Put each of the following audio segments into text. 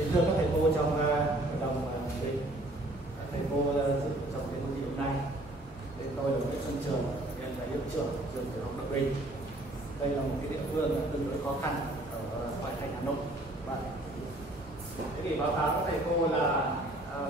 kính thưa các thầy cô trong à, hội đồng uh, các thầy cô à, trong cái hội nghị hôm nay thì tôi là Nguyễn Xuân Trường hiện là hiệu trưởng trường tiểu học Đức Bình. Đây là một cái địa phương tương đối khó khăn ở ngoại thành Hà Nội. Và thế thì báo cáo các thầy cô là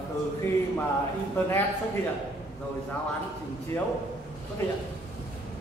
từ khi mà internet xuất hiện rồi giáo án trình chiếu xuất hiện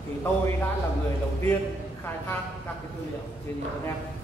thì tôi đã là người đầu tiên khai thác các cái tư liệu trên internet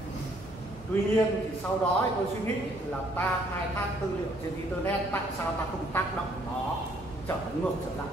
tuy nhiên thì sau đó tôi suy nghĩ là ta khai thác tư liệu trên internet, tại sao ta không tác động nó trở ngược trở lại?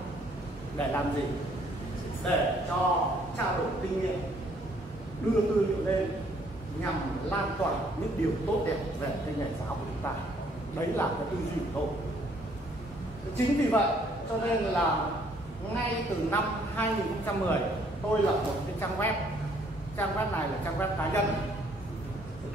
Để làm gì? Để cho trao đổi kinh nghiệm, đưa tư liệu lên nhằm lan tỏa những điều tốt đẹp về cái nghề giáo của chúng ta. Đấy là cái tư duy của tôi. Chính vì vậy, cho nên là ngay từ năm 2010 tôi lập một cái trang web. Trang web này là trang web cá nhân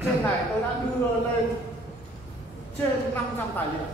trên này tôi đã đưa lên trên 500 tài liệu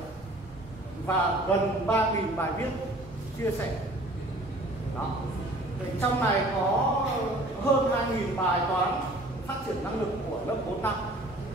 và gần 3.000 bài viết chia sẻ. Đó. Thì trong này có hơn 2.000 bài toán phát triển năng lực của lớp 4 năm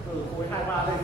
từ khối 23 lên.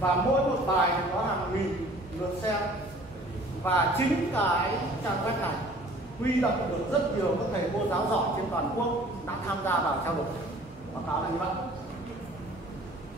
Và mỗi một bài có hàng nghìn lượt xem. Và chính cái trang web này huy động được rất nhiều các thầy cô giáo giỏi trên toàn quốc đã tham gia vào trao đổi. Báo cáo là như vậy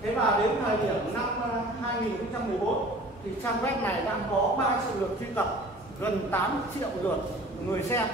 thế và đến thời điểm năm ờ, 2014 thì trang web này đang có 3 triệu lượt truy cập gần 8 triệu lượt người xem.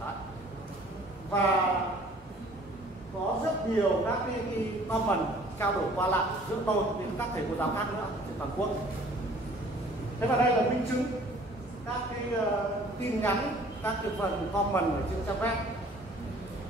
Đấy. và có rất nhiều các cái, cái comment trao đổi qua lại giữa tôi đến các thầy cô giáo khác nữa trên toàn quốc. Thế và đây là minh chứng các cái uh, tin nhắn các cái phần comment ở trên trang web.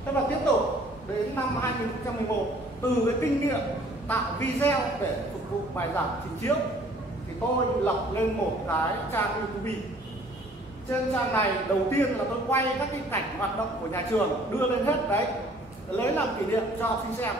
Thế và tiếp tục đến năm 2011 từ cái kinh nghiệm tạo video để phục vụ bài giảng trình chiếu thì tôi lập lên một cái trang youtube. Trên trang này đầu tiên là tôi quay các cái cảnh hoạt động của nhà trường đưa lên hết đấy lấy làm kỷ niệm cho học sinh xem.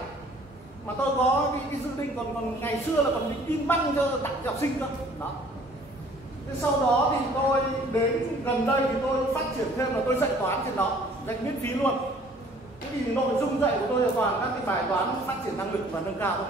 Mà tôi có cái, cái dự định còn còn ngày xưa là còn định in băng cho tặng cho học sinh cơ. Đó. Thế sau đó thì tôi đến gần đây thì tôi phát triển thêm là tôi dạy toán trên đó dạy miễn phí luôn thế thì nội dung dạy của tôi là toàn các cái bài toán phát triển năng lực và nâng cao. Thôi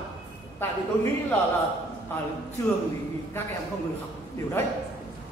tại vì tôi nghĩ là là ở trường thì các em không được học điều đấy.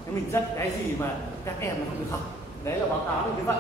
Thế mình dạy cái gì mà các em không được học? Đấy là báo cáo được như vậy.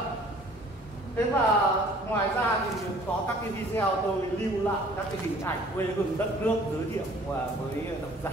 Thế và ngoài ra thì có các cái video tôi lưu lại các cái hình ảnh quê hương đất nước giới thiệu và với độc giả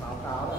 báo cáo rồi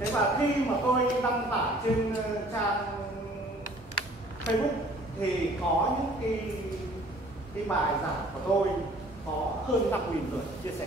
thế và khi mà tôi đăng tải trên ờ, trang facebook thì có những cái cái bài giảng của tôi có hơn 5 nghìn người chia sẻ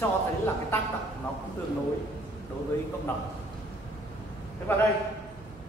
cho thấy là cái tác động nó cũng tương đối đối với cộng đồng. Thế và đây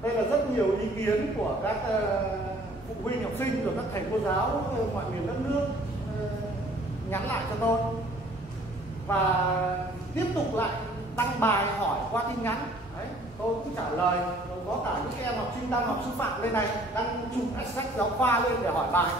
đây là rất nhiều ý kiến của các uh, phụ huynh học sinh rồi các thầy cô giáo ờ, mọi miền đất nước uh, nhắn lại cho tôi. Và tiếp tục lại đăng bài hỏi qua tin nhắn. Đấy tôi cũng trả lời rồi có cả những sinh đang học sư phạm lên này đang chụp sách giáo khoa lên để hỏi bài.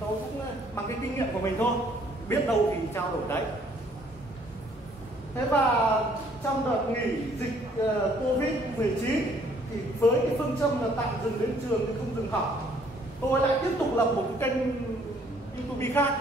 Tôi cũng ờ, bằng cái kinh nghiệm của mình thôi biết đâu thì trao đổi đấy. Thế và trong đợt nghỉ dịch uh, covid 19 thì với cái phương châm là tạm dừng đến trường thì không dừng học tôi lại tiếp tục lập một kênh youtube khác.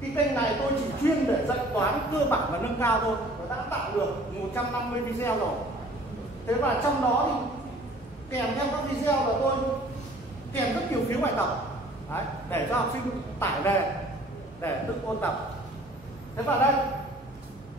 Cái kênh này tôi chỉ chuyên để dạy toán cơ bản và nâng cao thôi và đã tạo được 150 video rồi. Thế và trong đó thì kèm theo các video là tôi kèm rất nhiều phiếu bài tập. Đấy, để cho học sinh tải về để tự ôn tập. Thế và đây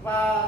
và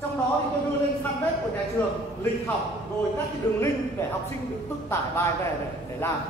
trong đó thì tôi đưa lên fanpage của nhà trường lịch học rồi các cái đường link để học sinh tự tự tải bài về để, để làm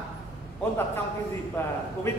ôn tập trong cái dịp uh, covid.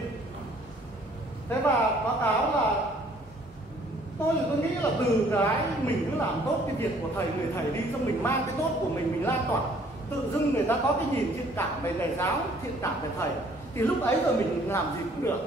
Thế và báo cáo là tôi thì tôi nghĩ là từ cái mình cứ làm tốt cái việc của thầy người thầy đi xong mình mang cái tốt của mình mình lan tỏa tự dưng người ta có cái nhìn thiện cảm về thầy giáo thiện cảm về thầy thì lúc ấy rồi mình làm gì cũng được.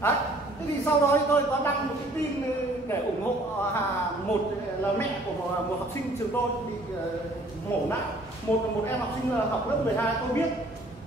Đấy thế thì sau đó tôi có đăng một cái tin ừ, để ủng hộ à, một là mẹ của một, một học sinh trường tôi bị uh, mổ nặng một một em học sinh ờ, học lớp 12 tôi biết.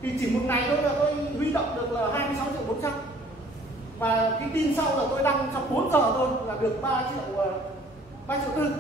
Thì chỉ một ngày thôi là tôi huy động được là 26 triệu 400 và cái tin sau là tôi đăng trong 4 giờ thôi là được 3 triệu 3 triệu tư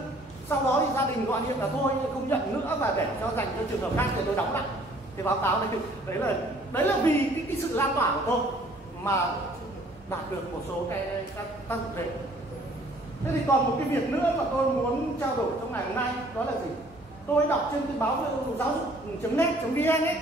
sau đó thì gia đình gọi điện là thôi không nhận nữa và để cho dành cho trường hợp khác thì tôi đóng lại. Thì báo cáo đấy đấy là đấy là vì cái, cái sự lan tỏa của tôi mà đạt được một số cái các tác dụng thế thế thì còn một cái việc nữa mà tôi muốn trao đổi trong ngày hôm nay đó là gì? Tôi đọc trên cái báo giáo dục. net vn ấy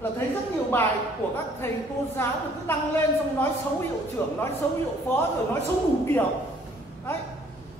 là thấy rất nhiều bài của các thầy cô giáo cứ đăng lên xong nói xấu hiệu trưởng nói xấu hiệu phó rồi nói xấu đủ kiểu. Đấy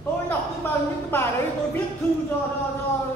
tôi đọc cái bài những cái bài đấy tôi viết thư cho cho cho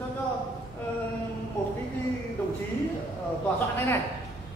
cho, cho uh, một cái, cái đồng chí ở tòa soạn này này.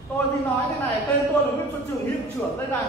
Tôi đi nói thế này tên tôi là nguyễn xuân trường hiệu trưởng đây này.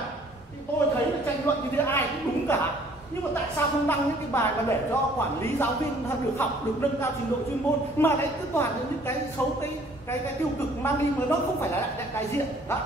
Thì tôi thấy là tranh luận như thế ai cũng đúng cả. Nhưng mà tại sao không đăng những cái bài mà để cho quản lý giáo viên được học được nâng cao trình độ chuyên môn mà lại cứ toàn những cái xấu cái cái cái tiêu cực mang đi mà nó không phải là đại, đại diện đó.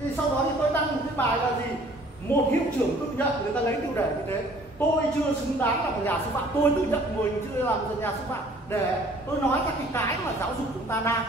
Thì sau đó thì tôi đăng một cái bài là gì? Một hiệu trưởng tự nhận người ta lấy tiêu đề như thế tôi chưa xứng đáng là một nhà sư phạm. Tôi tự nhận mình chưa làm một nhà sư phạm. Để tôi nói các cái cái mà giáo dục chúng ta đang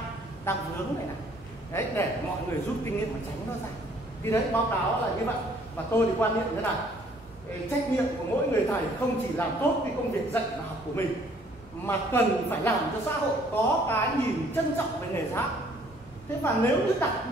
đang vướng này này. Đấy để mọi người rút kinh nghiệm và tránh nó ra. Thì đấy báo cáo là như vậy. Và tôi thì quan niệm thế này. Trách nhiệm của mỗi người thầy không chỉ làm tốt cái công việc dạy và học của mình mà cần phải làm cho xã hội có cái nhìn trân trọng về nghề giáo. Thế và nếu như đặt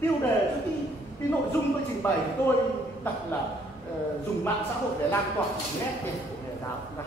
tiêu đề cho cái, cái nội dung tôi trình bày thì tôi đặt là uh, dùng mạng xã hội để lan tỏa nét đẹp của nghề giáo ta.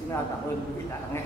Xin à, cảm ơn quý vị đã lắng nghe.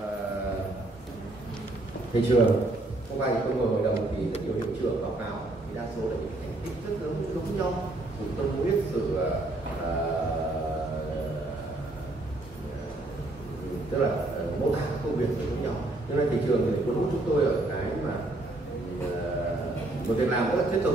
Ờ, thầy trường hôm nay tôi ngồi hội đồng thì rất nhiều hiệu trưởng báo cáo thì đa số là những thành tích rất giống giống nhau. Chúng tôi biết sự uh, tức là uh, mô tả công việc giống nhau. Nhưng mà thị trường thì cuốn hút chúng tôi ở cái mà uh, một việc làm rất thiết thực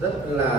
rất là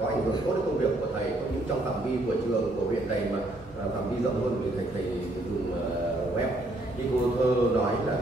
có ảnh hưởng tốt đến công việc của thầy có những trong phạm vi của trường của huyện thầy mà à, phạm vi rộng hơn vì thầy thầy dùng uh, web. Như cô thơ nói là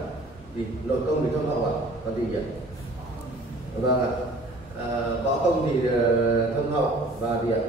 gì nội công thì thông hậu ạ còn gì nhỉ? Vâng ạ. À, võ công thì à, thông hậu và gì ạ?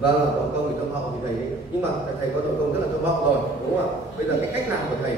Vâng võ công thì thông hậu thì thầy nhưng mà thầy có nội công rất là thông hậu rồi đúng không ạ? Bây giờ cái cách làm của thầy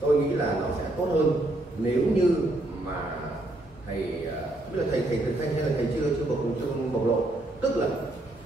tôi nghĩ là nó sẽ tốt hơn. Nếu như thầy à, biết là thầy thầy thầy hay là thầy chưa chưa bộc chưa bộc lộ. Tức là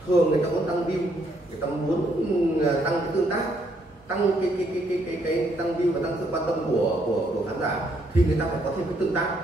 thường người ta muốn tăng view người ta muốn à, tăng cái tương tác tăng cái cái cái cái cái, cái tăng view và tăng sự quan tâm của của của khán giả thì người ta phải có thêm cái tương tác.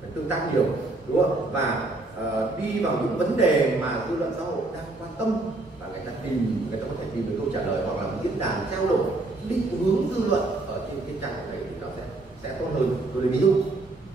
Phải tương tác nhiều đúng không? Và uh, đi vào những vấn đề mà dư luận xã hội đang quan tâm và người ta tìm người ta có thể tìm được câu trả lời hoặc là một diễn đàn trao đổi định hướng dư luận ở trên cái trang này thì nó sẽ sẽ tốt hơn. Tôi lấy ví dụ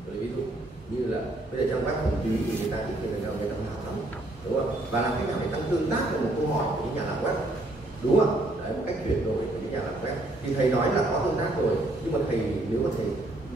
tôi lấy ví dụ như là bây giờ trang web thuần túy thì người ta ít người ta người ta làm lắm đúng không? Và làm cách nào để tăng tương tác là một câu hỏi của những nhà làm web? Đúng không? Đấy, một cách chuyển đổi của những nhà làm web. Thì thầy nói là có tương tác rồi nhưng mà thầy nếu mà thầy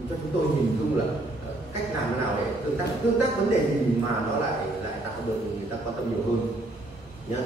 cho chúng tôi hình dung là ờ, cách làm nào để tương tác tương tác vấn đề gì mà nó lại lại tạo được người ta quan tâm nhiều hơn nhá.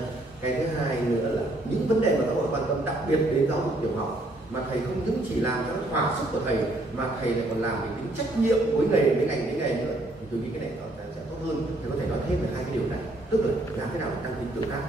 Cái thứ hai nữa là những vấn đề mà xã hội quan tâm đặc biệt đến giáo dục tiểu học mà thầy không những chỉ làm cho thỏa sức của thầy mà thầy lại còn làm cái tính trách nhiệm với nghề với ngành với nghề nữa tôi nghĩ cái này nó sẽ tốt hơn. Thì có thể nói thêm về hai cái điều này. Tức là làm thế nào để tăng tính tương tác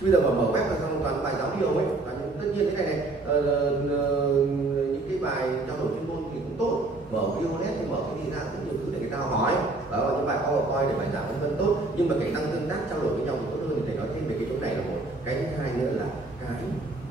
chứ bây giờ mà mở web là xong toàn bài giáo điều ấy và tất nhiên thế này này uh, uh, những cái bài trao đổi chuyên môn thì cũng tốt. Mở violet thì mở cái gì ra cũng nhiều thứ để người ta hỏi và những bài powerpoint để bài giảng cũng vân tốt. Nhưng mà cái tăng tương tác trao đổi với nhau thì tốt hơn. Thì nói thêm về cái chỗ này là một. Cái thứ hai nữa là cái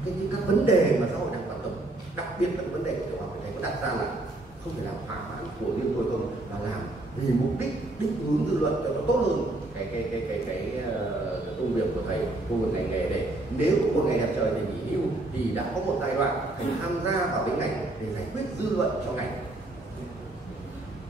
cái, cái các vấn đề mà xã hội đang quan tâm. Đặc biệt là vấn đề của tiểu học thì thầy có đặt ra là không thể làm thỏa mãn của riêng tôi không mà làm vì mục đích định hướng dư luận cho nó tốt hơn. Cái cái cái cái cái, cái, uh, cái công việc của thầy công việc ngành nghề để nếu một ngày đẹp trời thì nghỉ hưu thì đã có một giai đoạn thầy tham gia vào cái ngành để giải quyết dư luận cho ngành.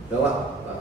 Đúng không vâng.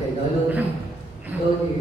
thầy nói luôn tôi thì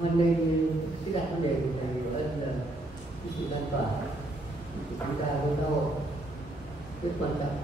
hoan nghênh cái đặt vấn đề của thầy ân là cái sự lan tỏa của chúng ta với xã hội. Rất quan trọng.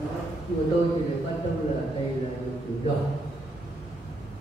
Đó nhưng mà tôi thì quan tâm là thầy là một chủ giỏi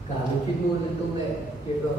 cả về chuyên môn lẫn công nghệ, tuyệt vời.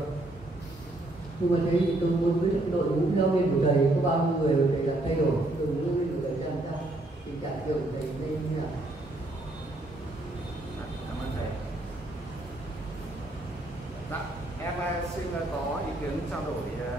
Nhưng mà thế thì tôi muốn biết đội ngũ giáo viên của thầy, có bao nhiêu người thầy đã thay đổi? Đội ngũ giáo viên của thầy làm sao thì cả của thầy nên như nào? Dạ, cảm ơn thầy. Dạ em ờ, xin ờ, có ý kiến trao đổi ờ,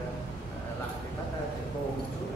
lại với các thầy cô một chút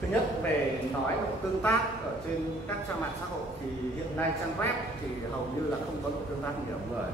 thứ nhất, về nói tương tác ở trên các trang mạng xã hội thì hiện nay trang web thì hầu như là không có độ tương tác nhiều người.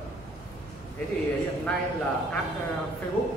Thế thì hiện nay là các ờ, Facebook